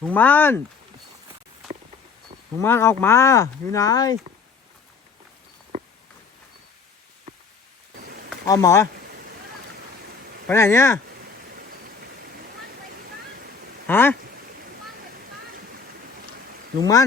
ลุงมันลุงมันออกมา อยู่ไหนอ้อมหมอไปไหนเนี่ย ฮะ ลุงมัน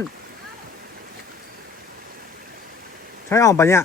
ใช่ออมปะเนี่ย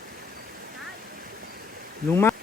ลุงมัน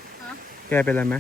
แกเป็นอะไรไหม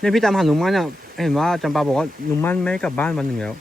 เนี่ยพี่ตามหาลุงมันเนี่ยเห็นว่าจำปาบอกว่าลุงมันไม่กลับบ้านวันหนึ่งแล้ว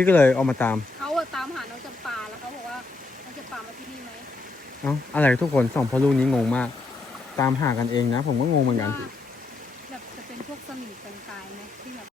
พี่ก็เลยออกมาตาม เขาอะตามหาน้องจำปาแล้วเขาบอกว่าน้องจำปามาที่นี่ไหมเอ้าอะไรทุกคนสองพ่อลูกนี้งงมาก ตามหากันเองนะ ผมก็งงเหมือนกัน ว่าแบบจะเป็นพวกสนิทเป็นตายไหมที่แบบ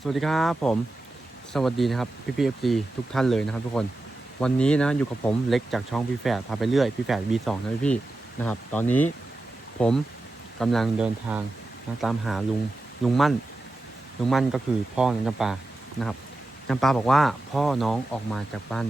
สวัสดีครับผม สวัสดีนะครับพี่พีเอฟซีทุกท่านเลยนะครับทุกคน วันนี้นะอยู่กับผมเล็กจากช่องพี่แฝดพาไปเรื่อยพี่แฝด V2 นะพี่พี่นะครับ ตอนนี้ผมกำลังเดินทางนะตามหาลุงลุงมั่น ลุงมั่นก็คือพ่อน้องจำปานะครับจำปาบอกว่าพ่อน้องออกมาจากบ้าน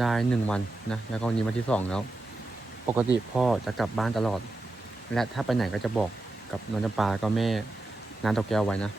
ได้หนึ่งวันนะแล้วก็วันนี้วันที่สองแล้ว ปกติพ่อจะกลับบ้านตลอด และถ้าไปไหนก็จะบอกกับน้องจำปาแล้วก็แม่นานตกแก้วไว้นะ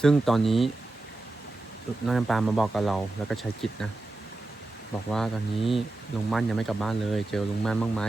ซึ่งตอนนี้น้องจำปามาบอกกับเราแล้วก็ใช้จิตนะ บอกว่าตอนนี้ลุงมั่นยังไม่กลับบ้านเลย เจอลุงมั่นบ้างไหม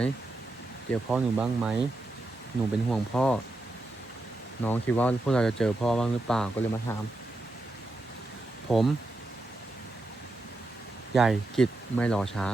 เจอพ่อหนูบ้างไหมหนูเป็นห่วงพ่อ น้องคิดว่าพวกเราจะเจอพ่อบ้างหรือเปล่าก็เลยมาถาม ผม ใหญ่กิจไม่รอช้า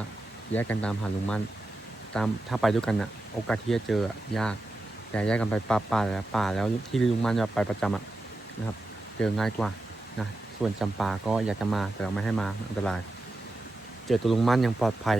แยกกันตามหาลุงมั่น ตามถ้าไปด้วยกันอะโอกาสที่จะเจออะยากแต่แยกกันไปป่าป่าแล้วป่าแล้วที่ลุงมั่นจะไปประจำอะนะครับ เจอง่ายกว่านะส่วนจำปาก็อยากจะมาแต่เราไม่ให้มาอันตราย เจอตัวลุงมั่นยังปลอดภัย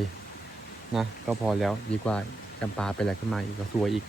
นะก็พอแล้วดีกว่าจำปาเป็นอะไรขึ้นมาอีกก็ซวยอีก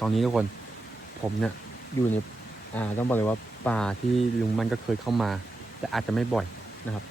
ตอนนี้ทุกคนผมเนี่ยอยู่ในอ่าต้องบอกเลยว่าป่าที่ลุงมันก็เคยเข้ามา แต่อาจจะไม่บ่อยนะครับ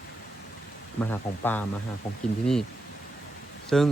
มาหาของป่ามาหาของกินที่นี่ ซึ่ง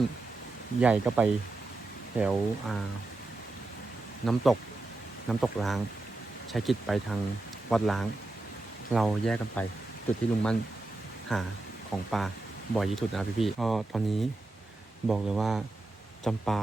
ใหญ่ก็ไปแถวอ่า น้ำตก น้ำตกล้าง ใช้กิจไปทางวัดล้าง เราแยกกันไป จุดที่ลุงมันหาของปลา บ่อยที่สุดนะพี่พี่ๆก็ตอนนี้บอกเลยว่าจำปา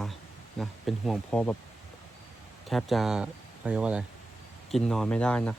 นะเป็นห่วงพ่อแบบแทบจะเรียกว่าอะไร กินนอนไม่ได้นะ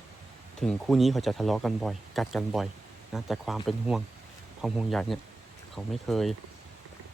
ถึงคู่นี้เขาจะทะเลาะกันบ่อย กัดกันบ่อยนะแต่ความเป็นห่วงความห่วงใยเนี่ย เขาไม่เคย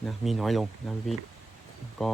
นะมีน้อยลงนะพี่ก็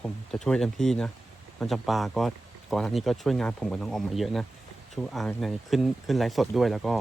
ผมจะช่วยเต็มที่นะน้องจำปาก็ก่อนหน้านี้ก็ช่วยงานผมกับน้องออมมาเยอะนะช่วยในขึ้นขึ้นไลฟ์สดด้วยแล้วก็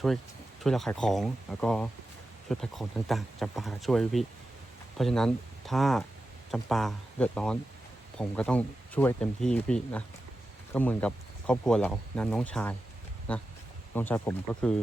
ช่วยช่วยเราขายของแล้วก็ ช่วยแพ็คของต่างๆจำปาก็ช่วยพี่ เพราะฉะนั้นถ้าจำปาเดือดร้อน ผมก็ต้องช่วยเต็มที่พี่นะ ก็เหมือนกับครอบครัวเรานะน้องชายนะ น้องชายผมก็คือ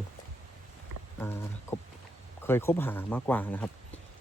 อ่าคบเคยคบหามากกว่านะครับ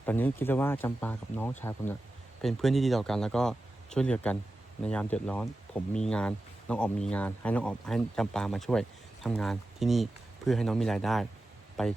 ตอนนี้คิดว่าจำปากับน้องชายผมเนี่ยเป็นเพื่อนที่ดีต่อกัน แล้วก็ช่วยเหลือกันในยามเดือดร้อน ผมมีงานน้องออมมีงาน ให้น้องออมให้จำปามาช่วยทำงานที่นี่เพื่อให้น้องมีรายได้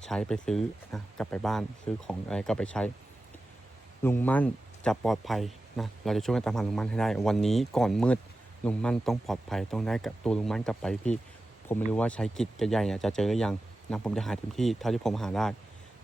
ใช้ไปซื้อนะกลับไปบ้านซื้อของอะไรกลับไปใช้ ลุงมั่นจะปลอดภัยนะเราจะช่วยกันตามหาลุงมั่นให้ได้ วันนี้ก่อนมืดลุงมั่นต้องปลอดภัยต้องได้กับตัวลุงมั่นกลับไปพี่ ผมไม่รู้ว่าใช้กิจกระใหญ่เนี่ยจะเจอหรือยังนะผมจะหาเต็มที่เท่าที่ผมหาได้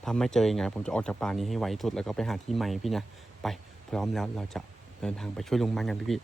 ถ้าไม่เจอยังไง ผมจะออกจากป่านี้ให้ไวที่สุดแล้วก็ไปหาที่ใหม่พี่นะไปพร้อมแล้วเราจะเดินทางไปช่วยลุงมั่นกันพี่พี่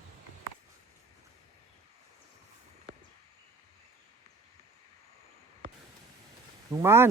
ลุงม่น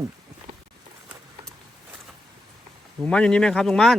ลุงม่านอยู่นี่ไหมครับลุงม่าน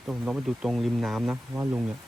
เดี๋ยวผมต้องไปดูตรงริมน้ำนะว่าลุงเนี่ย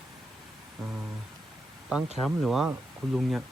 ตั้งแคมป์หรือว่าคุณลุงเนี่ย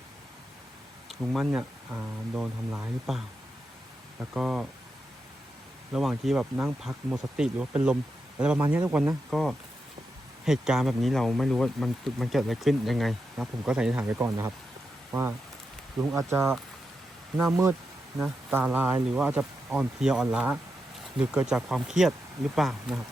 ลุงม่านเนี่ยโดนทำร้ายหรือเปล่า แล้วก็ระหว่างที่แบบนั่งพักหมดสติหรือว่าเป็นลมอะไรประมาณเนี้ยทุกคนนะก็เหตุการณ์แบบนี้เราไม่รู้ว่ามันมันเกิดอะไรขึ้นยังไงนะผมก็สันนิษฐานไว้ก่อนนะครับ ว่าลุงอาจจะหน้ามืดนะตาลายหรือว่าอาจจะอ่อนเพลียอ่อนล้า หรือเกิดจากความเครียดหรือเปล่านะครับ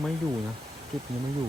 ไม่อยู่นะจุดนี้ไม่อยู่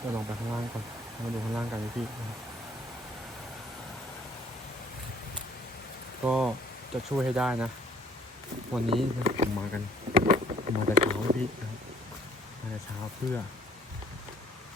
จะลองไปข้างล่างก่อนมาดูข้างล่างกันพี่ก็จะช่วยให้ได้นะ วันนี้ผมมากัน มาแต่เช้าพี่นะครับมาแต่เช้าเพื่อ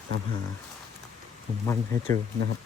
ตามหาหนุ่มมันให้เจอนะครับ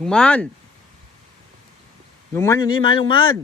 ลุงมันลุงมันอยู่นี่ไหมลุงมัน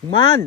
ลุงมัน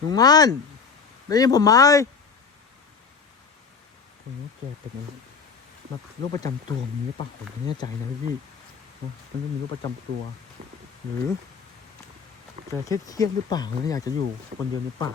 ลุงมันได้ยินผมไหม นี้แกเป็นอะไรมาโรคประจำตัวมีหรือเปล่าผมไม่แน่ใจนะพี่นะมันต้องมีโรคประจำตัว หรือจะเครียดเครียดหรือเปล่าแล้วอยากจะอยู่คนเดียวในป่า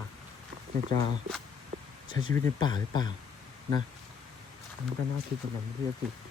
อยากจะใช้ชีวิตในป่าหรือเปล่านะมันก็น่าคิดเหมือนกันพี่สิ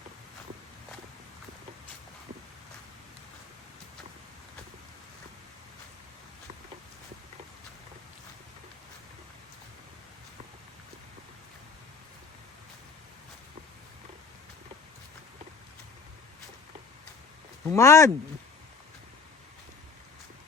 มัน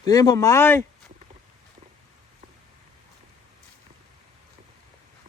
ได้ยินผมไหม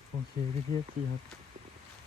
โอเคพี่พี่สิครับ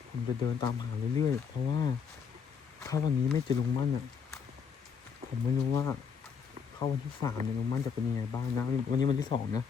ผมจะเดินตามหาเรื่อยๆ เพราะว่า ถ้าวันนี้ไม่เจอลุงมั่นอะ ผมไม่รู้ว่าเข้าวันที่สามเนี่ยลุงมั่นจะเป็นยังไงบ้างนะ วันนี้วันที่สองนะ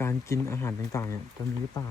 การกินอาหารต่างๆเนี่ยจะมีหรือเปล่า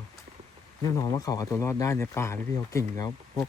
แน่นอนว่าเขาเอาตัวรอดได้ในป่าพี่พี่เขาเก่งแล้ว พวก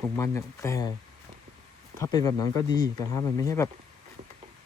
ลุงมั่นเนี่ยแต่ ถ้าเป็นแบบนั้นก็ดีแต่ถ้ามันไม่ใช่แบบ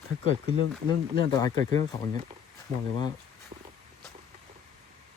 ถ้าเกิดขึ้นเรื่องเรื่องเรื่องอันตรายเกิดขึ้นกับเขาเนี่ยบอกเลยว่า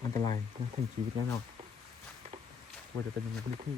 อันตรายนะถึงชีวิตแน่นอนว่าจะเป็นยังไงพี่พี่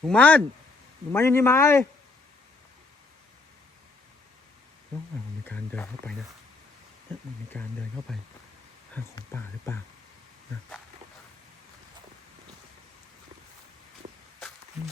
ลุงมันลุงมันอยู่นี่ไหมระหว่างในการเดินเข้าไปนะนี่มันมีการเดินเข้าไป หาของป่าหรือเปล่านะ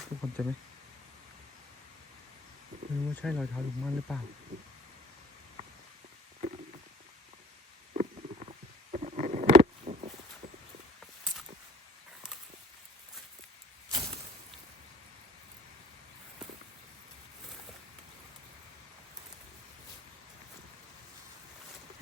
ทุกคนเจะไหมไม่รู้ว่าใช่รอยเท้าลุงมันหรือเปล่า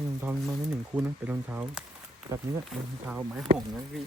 รองเท้ามันไม่หนึ่งคู่นะเป็นรองเท้า แบบนี้แหละรองเท้าไม้ห่องนะพี่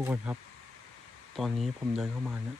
ทุกคนครับ ตอนนี้ผมเดินเข้ามาเนี่ย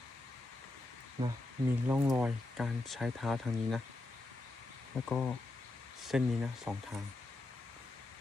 นะมีร่องรอยการใช้เท้าทางนี้นะ แล้วก็เส้นนี้นะสองทาง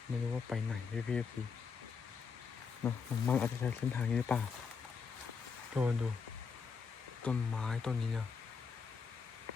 ไม่รู้ว่าไปไหนพี่พี่พี่นะผมมันอาจจะใช้เส้นทางนี้หรือเปล่าโดนดู ต้นไม้ต้นนี้เนี่ย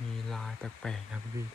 มีลายแปลกๆนะพี่พี่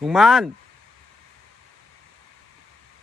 ลุงม่าน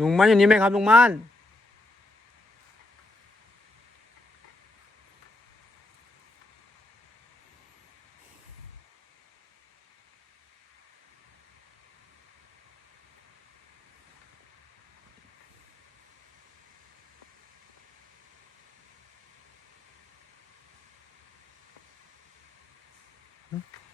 ลุงม่านอยู่นี่ไหมครับลุงม่าน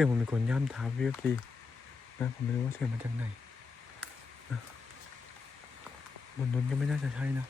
สียงผมเป็นคนย่ำเท้าพี่พี่นะผมไม่รู้ว่าเสียงมาจากไหนนะบนนั้นก็ไม่น่าจะใช่นะ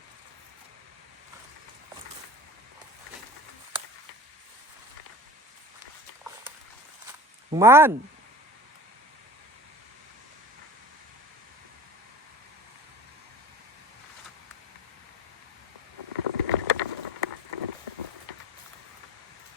ลุงบ้าน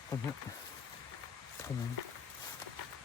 ตอนเนี้ยผม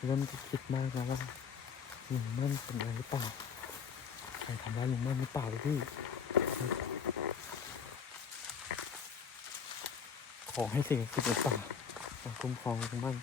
เริ่มจะคิดมากแล้วว่าลุงมั่นเป็นอะไรหรือเปล่าใคร ทำร้ายลุงมั่นหรือเปล่าพี่ ขอให้สิ่งศักดิ์สิทธิ์ต่ามาคุ้มครองลุงมั่น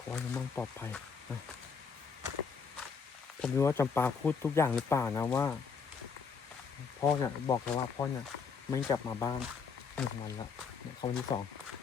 ขอให้ลุงมั่นปลอดภัยนะผมรู้ว่าจำปาพูดทุกอย่างหรือเปล่านะว่า พ่อเนี่ยบอกแล้วว่าพ่อเนี่ยไม่กลับมาบ้านหนึ่งวันละเนี่ยเขาวันที่สอง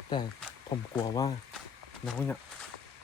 แต่ผมกลัวว่าน้องเนี่ย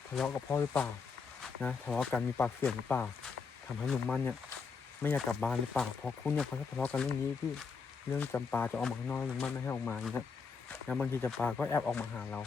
ทะเลาะกับพ่อหรือเปล่านะทะเลาะกันมีปากเสียงหรือเปล่าทำให้ลุงมั่นเนี่ย ไม่อยากกลับบ้านหรือเปล่าเพราะคุณเนี่ยเขาทะเลาะกันเรื่องนี้พี่เรื่องจำปาจะออกมาข้างนอกลุงมั่นไม่ให้ออกมาอย่างเงี้ยนะบางทีจำปาก็แอบออกมาหาเรา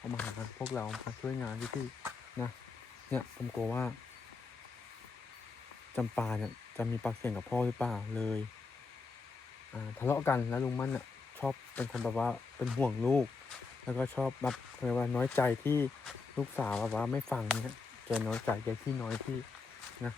ออกมาหาพวกเรามาช่วยงานที่ที่นะเนี่ยผมกลัวว่าจำปาเนี่ยจะมีปากเสียงกับพ่อหรือเปล่าเลยอ่าทะเลาะกันแล้วลุงมั่นอะ ชอบเป็นคนแบบว่าเป็นห่วงลูก แล้วก็ชอบแบบเรียกว่าน้อยใจที่ลูกสาวแบบว่าไม่ฟังเนี่ยแกน้อยใจแกที่น้อยที่นะ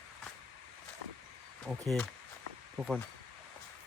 โอเค ทุกคน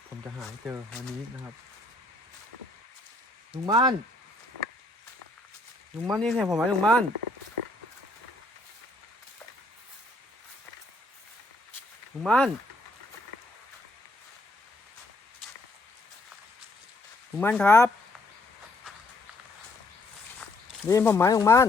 ผมจะหาให้เจอวันนี้นะครับลุงบ้านลุงบ้านนี่เห็นผมไหมลุงบ้านลุงบ้านลุงบ้านครับได้ยินผมไหมลุงบ้าน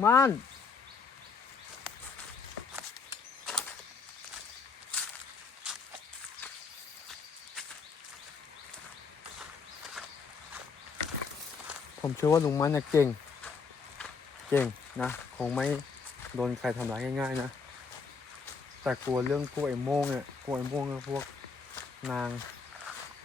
ลุงบ้านผมเชื่อว่าลุงมันน่ะเก่ง เก่งนะคงไม่โดนใครทำร้ายง่ายๆนะ แต่กลัวเรื่องพวกไอ้โมงเนี่ยพวกไอ้โมงพวกนาง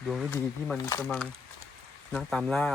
ดวงไม่ดีที่มันกำลังนะตามล่า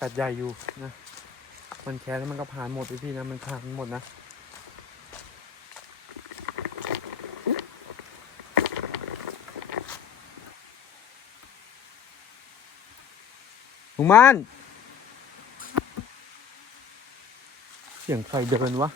สัดใหญ่อยู่นะ มันแค้นแล้วมันก็ผ่านหมดไปพี่นะ มันผ่านหมดนะหุมันเสียงใครเดินวะ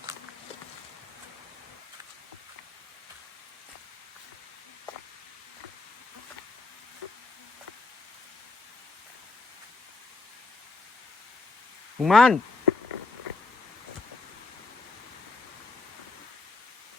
ลุงมัน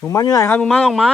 ลุงมันอยู่ไหนครับลุงมันออกมา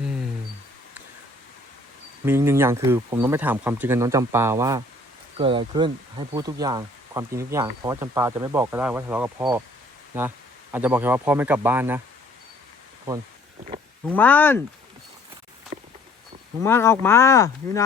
อืมมีอีกหนึ่งอย่างคือ ผมต้องไปถามความจริงกับน้องจำปาว่า เกิดอะไรขึ้นให้พูดทุกอย่าง ความจริงทุกอย่าง เพราะว่าจำปาจะไม่บอกก็ได้ว่าทะเลาะกับพ่อนะอาจจะบอกแค่ว่าพ่อไม่กลับบ้านนะทุกคนลุงมันลุงมันออกมาอยู่ไหน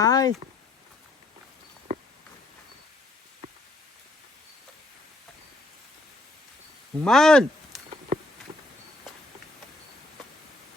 ลุงมัน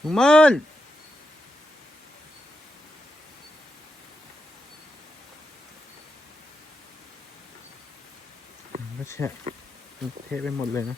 ลุงมัน มันก็ แฉะเทะไปหมดเลยนะ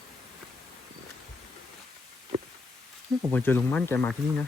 นี่ผมเคยเจอลุงมั่นแกมาที่นี่นะ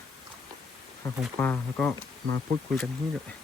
ทาของปลาแล้วก็มาพูดคุยกันที่นี่เลย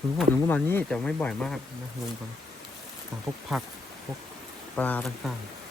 ลุงบอกลุงก็มานี่แต่ไม่บ่อยมากนะลงมาหาพวกผักพวกปลาต่างๆ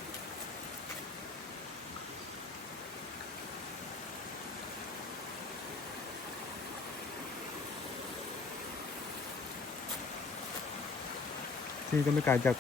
ที่นี่ก็ไม่ไกลจาก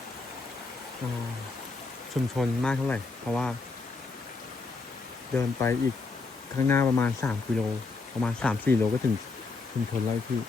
ชุมชนมากเท่าไหร่ เพราะว่า เดินไปอีกข้างหน้าประมาณสามกิโล ประมาณสามสี่โลก็ถึงชุมชนแล้วพี่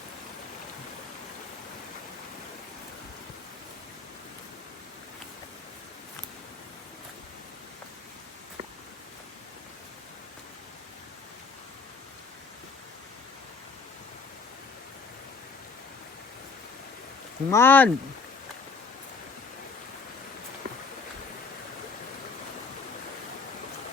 มัน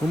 ลุ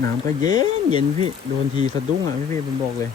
นน้ำก็เย็นเย็นพี่ โดนทีสะดุ้งอะพี่พี่ผมบอกเลย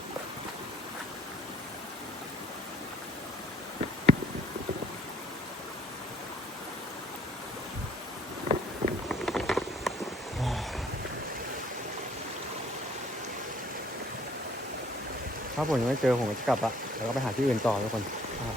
ถ้าผมยังไม่เจอผมก็จะกลับละแล้วก็ไปหาที่อื่นต่อทุกคนอะ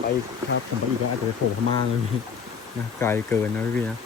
ไปอีกครับผมไปอีกก็อาจจะไปโผล่พม่าเลยพี่นะไกลเกินนะพี่พี่นะ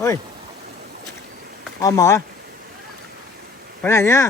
เฮ้ยออมเหมอไปไหนเนี่ย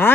ฮะ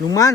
ลุงมั่น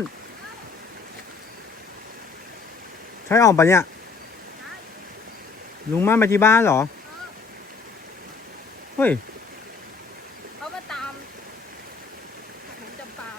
ใช่ออกปะเนี่ย ลุงมั่นไปที่บ้านเหรอ เฮ้ย เขามาตามหนูจำปา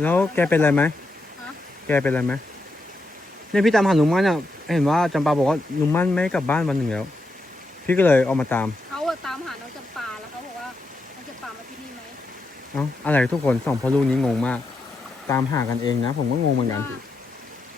แล้วแกเป็นอะไรไหม ฮะ แกเป็นอะไรไหมเนี่ยพี่ตามหาลุงมั่นอะ เห็นว่าจำปาบอกว่าลุงมั่นไม่กลับบ้านวันหนึ่งแล้ว พี่ก็เลยออกมาตาม เขาอะตามหาน้องจำปาแล้วเขาบอกว่าน้องจำปามาที่นี่ไหมเอ้าอะไรทุกคนสองพ่อลูกนี้งงมาก ตามหากันเองนะ ผมก็งงเหมือนกัน ว่า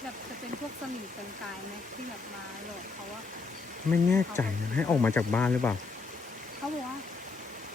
แบบจะเป็นพวกสมิงเป็นกายไหมที่แบบมาหลอกเขาว่าไม่แน่ใจนะให้ออกมาจากบ้านหรือเปล่า เขาบอกว่า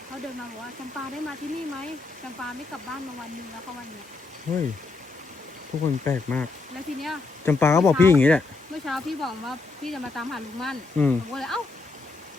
เขาเดินมาบอกว่าจำปาได้มาที่นี่ไหมจำปาไม่กลับบ้านมาวันหนึงแล้วเขาวันเนี้ยเฮ้ย ทุกคนแปลกมากแล้วทีเนี้ย จำปาก็บอกพี่อย่างนี้แหละ เมื่อเช้าพี่บอกว่าพี่จะมาตามหาลุงมั่นอืม ผมก็เลยเอ้า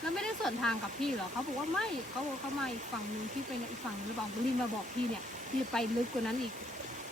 แล้วไม่ได้ส่วนทางกับพี่เหรอเขาบอกว่าไม่เขาบอกเขามาอีกฝั่งหนึงที่ไปในอีกฝั่งหนึงหรือเปล่าผมรีบมาบอกพี่เนี่ยพี่จะไปลึกกว่านั้นอีก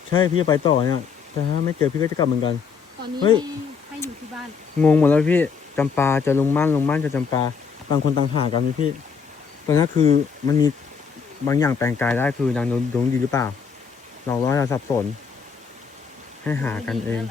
ใช่พี่จะไปต่อเนี่ยแต่ถ้าไม่เจอพี่ก็จะกลับเหมือนกัน ตอนนี้เฮ้ย ให้ให้อยู่ที่บ้านงงหมดแล้วพี่จำปาเจะลุงมั่นลุงมั่นเจะจำปาต่างคนต่างหากันพี่พี่ตอนนี้คือมันมีบางอย่างแปลงกายได้คือนางดวงดีหรือเปล่า เราร้อยเราสับสน ให้หากันเอง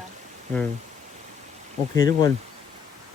เออ โอเคทุกคน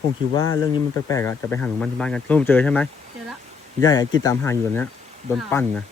ผมคิดว่าเรื่องนี้มันแปลกๆอะจะไปหาลุงมั่นที่บ้านกันร่มเจอใช่ไหมเจอละใหญ่ไอ้กิจตามหาอยู่ตอนเนี้ยโดนปั้นนะ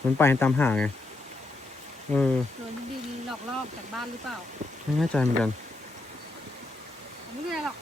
โดนปั้นให้ตามหาไง เออโดนดินหลอกลอกจากบ้านหรือเปล่า ไม่แน่ใจเหมือนกัน ไม่เป็นไรหรอก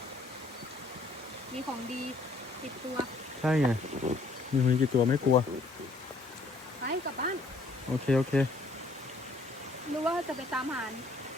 มีของดีติดตัว ใช่ไง มีคนกี่ตัวไม่กลัว ไปกลับบ้าน โอเค โอเคหรือว่าจะไปตามหา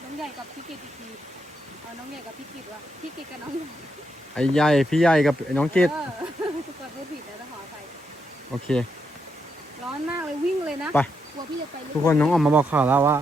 น้องใหญ่กับพี่กิตอีกทีเอาน้องใหญ่กับพี่กิตวะพี่กิตกับน้องใหญ่ไอ้ใหญ่พี่ใหญ่กับไอ้น้องกิจเออสะกดไม่ผิดแล้วต้องขออภัยโอเค ร้อนมากเลยวิ่งเลยนะไป กลัวพี่จะไปลึทุกคนน้องออกมาบอกข่าวแล้วว่า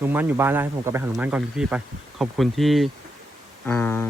ลุงมั่นอยู่บ้านแล้วให้ผมกลับไปหาลุงมั่นก่อนพี่ๆไป ขอบคุณที่อ่า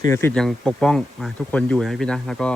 สิ่งศักดิ์สิทธิ์ยังปกป้องมาทุกคนอยู่นะพี่นะแล้วก็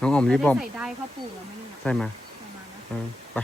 น้องออมรีบบอกใส่ได้พ่อปู่แล้วไหมเนี่ยใช่ไหมประมาณนะ เออไป